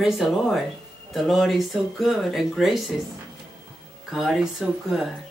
Praise the Lord. The Lord is so good and gracious. God is so good.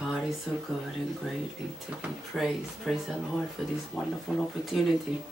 God is so good and greatly to be praised. Praise the Lord for this wonderful opportunity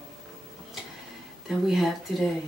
that we have today.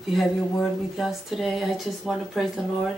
If you have your word with us today, I just want to praise the Lord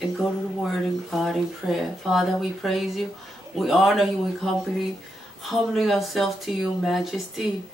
and go to the word and God in prayer. Father, we praise you. We honor you. We humbly, humbling ourselves to you, majesty.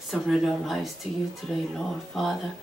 Surrender our lives to you today, Lord. Father,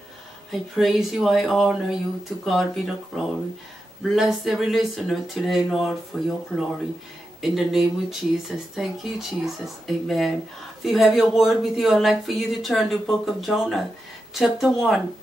I praise you. I honor you. To God be the glory. Bless every listener today, Lord, for your glory. In the name of Jesus. Thank you, Jesus. Amen. If you have your word with you, I'd like for you to turn to the book of Jonah, chapter 1.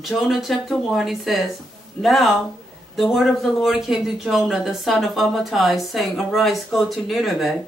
Jonah chapter 1, he says, Now the word of the Lord came to Jonah, the son of Amittai, saying, Arise, go to Nineveh,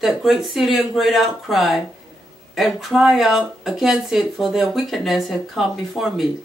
that great city and great outcry, and cry out against it, for their wickedness had come before me.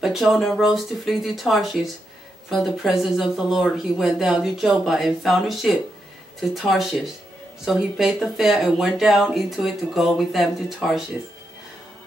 But Jonah rose to flee to Tarshish from the presence of the Lord. He went down to Joppa and found a ship to Tarshish. So he paid the fare and went down into it to go with them to Tarshish.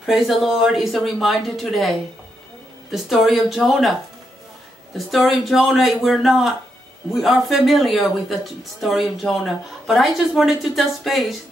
Praise the Lord is a reminder today. The story of Jonah. The story of Jonah, we're not, we are familiar with the story of Jonah. But I just wanted to touch base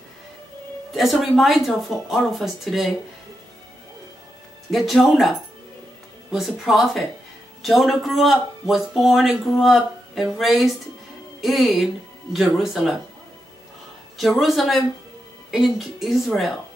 as a reminder for all of us today that Jonah was a prophet. Jonah grew up, was born and grew up and raised in Jerusalem. Jerusalem in Israel,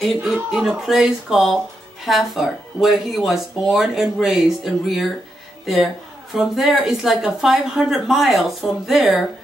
in, in, in a place called Haifa, where he was born and raised and reared there. From there, it's like a 500 miles from there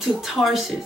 to Tarshish.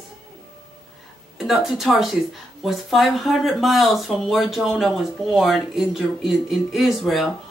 Not to Tarshish, was 500 miles from where Jonah was born in, in, in Israel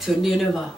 to Nineveh.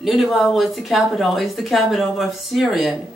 Nineveh was the capital, is the capital of Syria.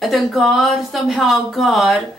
And then God, somehow God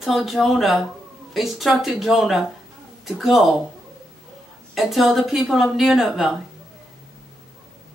told Jonah, instructed Jonah to go and tell the people of Nineveh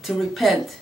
to repent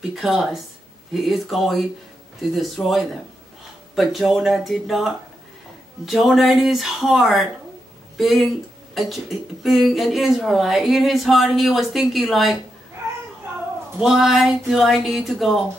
because he is going to destroy them. But Jonah did not. Jonah in his heart, being a, being an Israelite, in his heart he was thinking like, why do I need to go?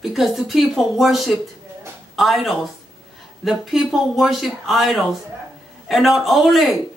Because the people worshipped idols. The people worshipped idols. And not only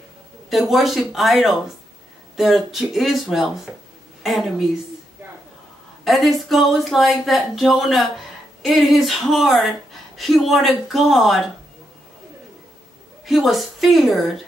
they worship idols, they're Israel's enemies. And this goes like that Jonah, in his heart, he wanted God. He was feared.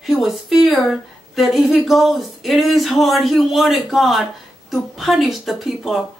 He was feared that if he goes in his heart, he wanted God to punish the people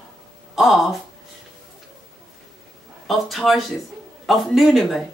of, of Tarshish, of Nineveh.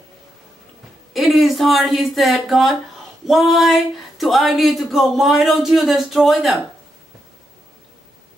In his heart, he said, God, why do I need to go? Why don't you destroy them?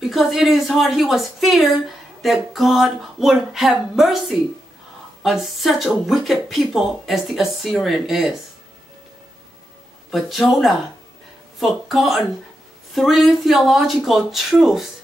Because in his heart, he was feared that God would have mercy on such a wicked people as the Assyrian is. But Jonah forgotten three theological truths.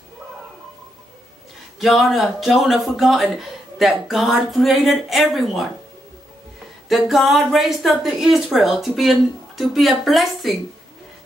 Jonah, Jonah forgotten that God created everyone. That God raised up the Israel to be a, to be a blessing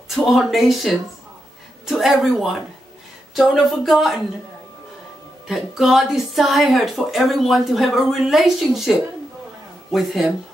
to all nations, to everyone. Jonah forgotten that God desired for everyone to have a relationship with Him.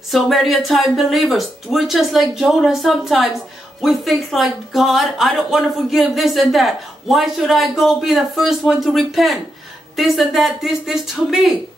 So many a time believers, we're just like Jonah sometimes. We think like, God, I don't want to forgive this and that. Why should I go be the first one to repent? This and that, this, this to me.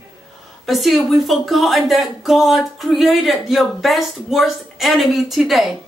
But see, we've forgotten that God created your best, worst enemy today.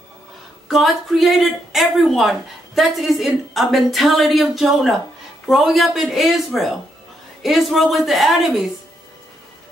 God created everyone. That is in a mentality of Jonah. Growing up in Israel, Israel was the enemies.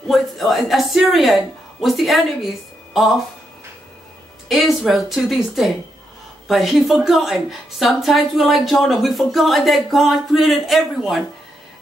Was uh, Assyrian was the enemies of Israel to this day. But he forgotten. Sometimes we're like Jonah. We've forgotten that God created everyone.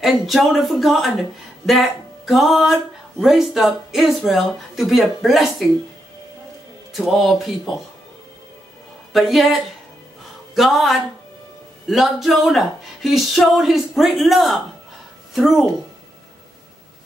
And Jonah forgotten that God raised up Israel to be a blessing to all people. But yet, God loved Jonah. He showed his great love through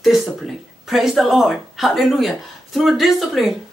discipline. Praise the Lord. Hallelujah. Through discipline.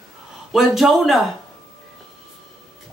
When Jonah,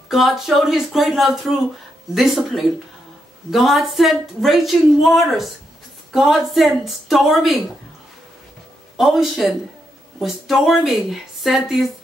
God showed his great love through discipline. God sent raging waters. God sent storming ocean was storming, sent this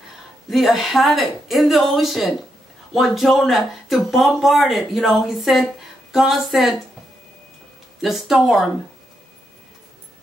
the havoc in the ocean. Want Jonah to bombard it. You know, he said God sent the storm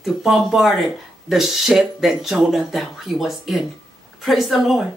to bombard it, the ship that Jonah that he was in. Praise the Lord.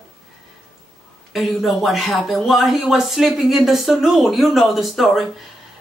And you know what happened? While he was sleeping in the saloon, you know the story.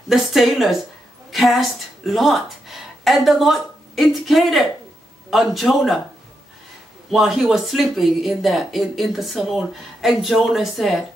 The sailors cast lot. And the lot indicated on Jonah while he was sleeping in that in, in the saloon. And Jonah said,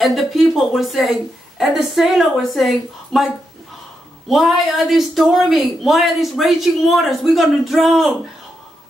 and the people were saying, and the sailor was saying, My why are they storming? Why are these raging waters? We're going to drown.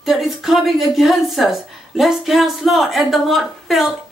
That is coming against us. Let's cast lot. And the lot fell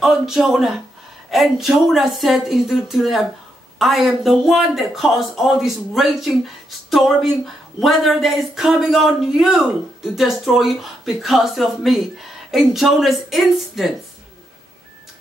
on Jonah. And Jonah said to them, I am the one that caused all this raging, storming weather that is coming on you to destroy you because of me. In Jonah's instance,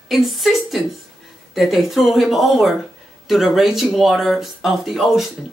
insistence that they threw him over to the raging waters of the ocean,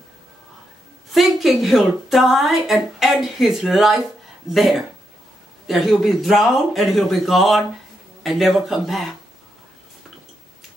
thinking he'll die and end his life there. That he'll be drowned and he'll be gone and never come back.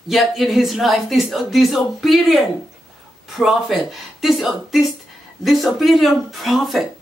Yet in his life, this uh, disobedient prophet, this, uh, this disobedient prophet,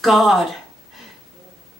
God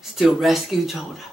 still rescued Jonah.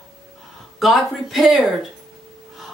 God prepared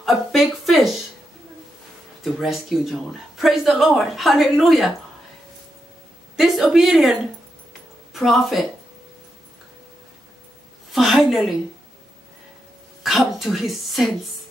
a big fish to rescue Jonah. Praise the Lord. Hallelujah. Disobedient prophet finally come to his sense.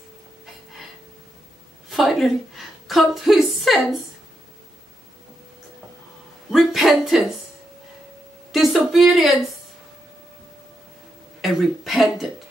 Finally come to his sense. Repentance, disobedience, and repented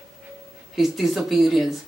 his disobedience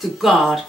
to God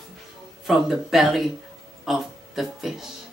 from the belly of the fish.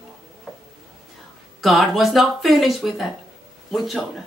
God was not finished with that, with Jonah.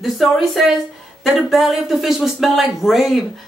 The story says that the belly of the fish would smell like grave.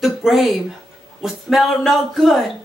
The grave would smell not good.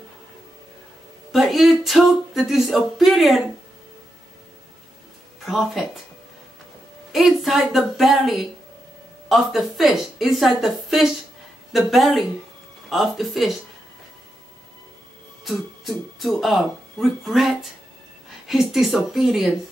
But it took the disobedient prophet inside the belly of the fish, inside the fish, the belly of the fish, to, to, to uh, regret his disobedience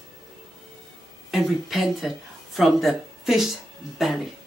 and repented from the fish belly.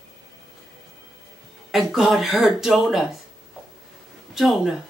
And God heard Jonah. Jonah.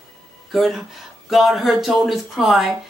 God, God heard Jonah's cry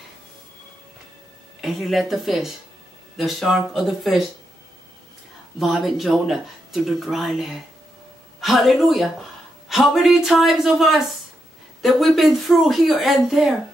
and he let the fish, the shark or the fish, vomit Jonah to the dry land. Hallelujah. How many times of us that we've been through here and there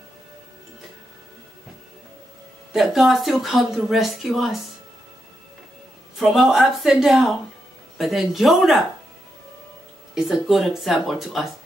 that God still come to rescue us from our ups and downs. But then Jonah is a good example to us.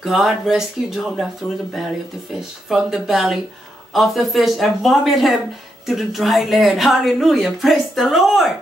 God rescued Jonah through the belly of the fish, from the belly of the fish, and vomited him to the dry land. Hallelujah. Praise the Lord.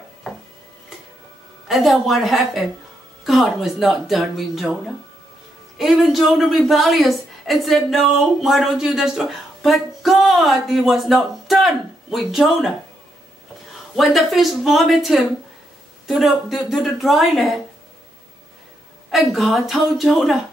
And then what happened? God was not done with Jonah. Even Jonah rebellious and said, no, why don't you destroy? But God he was not done with Jonah. When the fish vomited him to the, to, to the dry land, and God told Jonah,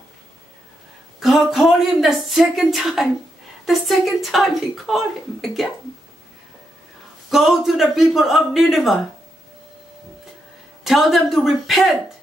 God called him the second time. The second time he called him again. Go to the people of Nineveh. Tell them to repent.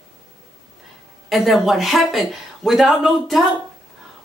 And then what happened? Without no doubt,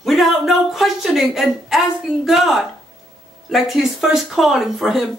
without no questioning and asking God, like his first calling for him.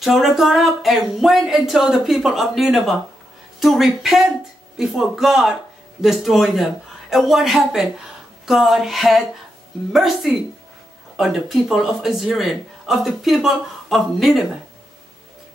Jonah got up and went and told the people of Nineveh to repent before God destroyed them. And what happened? God had mercy on the people of Assyrian, of the people of Nineveh.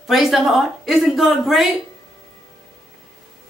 Praise the Lord. Isn't God great?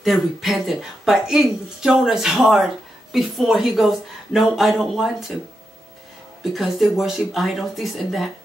They repented. But in Jonah's heart, before he goes, no, I don't want to. Because they worship idols, this and that.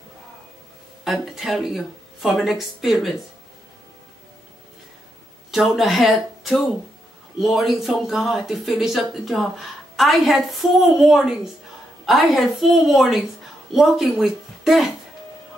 I'm telling you from an experience. Jonah had two warnings from God to finish up the job. I had four warnings. I had four warnings walking with death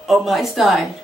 on my side.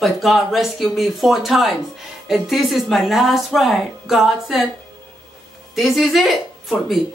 But God rescued me four times. And this is my last ride. God said, this is it for me.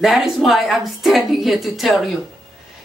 That is why I'm standing here to tell you.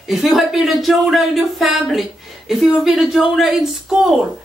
If you have been a Jonah in your family, if you have been a Jonah in school,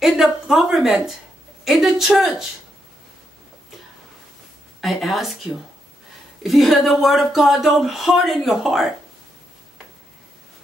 in the government, in the church, I ask you, if you hear the word of God, don't harden your heart.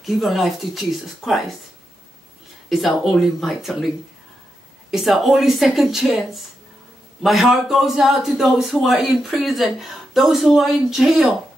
Give your life to Jesus Christ. It's our only vitally. It's our only second chance. My heart goes out to those who are in prison, those who are in jail.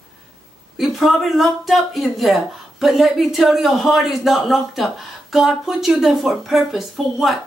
You're probably locked up in there. But let me tell you, your heart is not locked up. God put you there for a purpose. For what?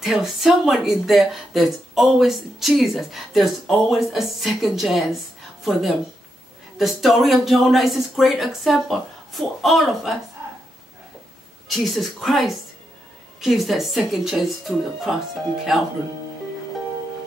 Tell someone in there there's always Jesus. There's always a second chance for them. The story of Jonah is a great example for all of us. Jesus Christ gives that second chance through the cross in Calvary.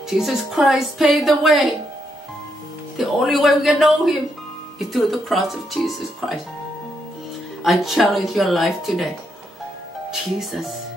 Jesus Christ paved the way. The only way we can know Him is through the cross of Jesus Christ. I challenge your life today. Jesus,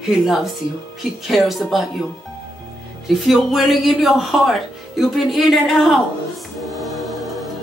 He loves you. He cares about you. If you're willing in your heart, you've been in and out,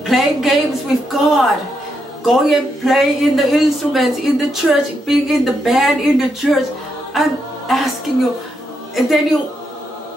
playing games with God, going and playing in the instruments in the church, being in the band in the church. I'm asking you, and then you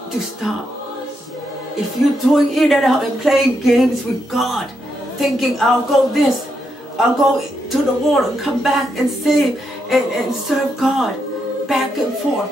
to stop. If you're doing in and out and playing games with God, thinking I'll go this, I'll go to the world and come back and save and, and serve God back and forth.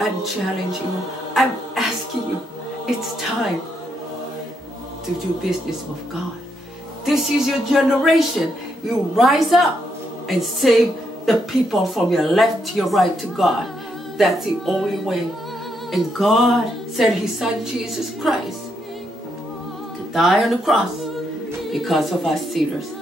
I'm challenging you. I'm asking you. It's time to do business with God. This is your generation. You rise up and save the people from your left to your right to God. That's the only way. And God sent His Son Jesus Christ to die on the cross because of us sinners.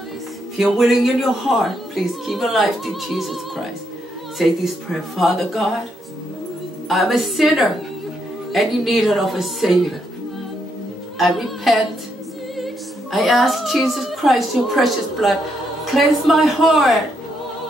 If you're willing in your heart, please give your life to Jesus Christ. Say this prayer, Father God, I'm a sinner and in need of a Savior. I repent. I ask Jesus Christ, your precious blood, cleanse my heart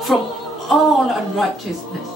from all unrighteousness.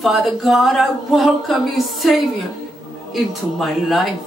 Father God, I welcome you, Savior, into my life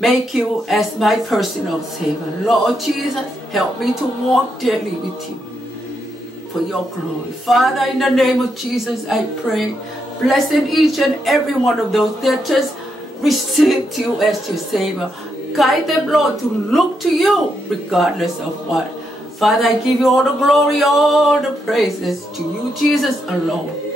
make you as my personal Savior. Lord Jesus, help me to walk daily with you for your glory. Father, in the name of Jesus, I pray, blessing each and every one of those that just received you as your Savior. Guide them, Lord, to look to you regardless of what. Father, I give you all the glory, all the praises to you, Jesus alone.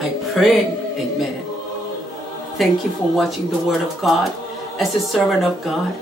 I pray, amen. Thank you for watching the Word of God as a servant of God.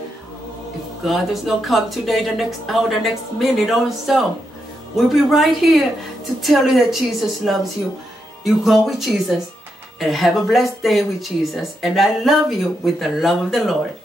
If God does not come today, the next hour, the next minute or so, we'll be right here to tell you that Jesus loves you. You go with Jesus and have a blessed day with Jesus. And I love you with the love of the Lord.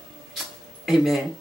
Amen.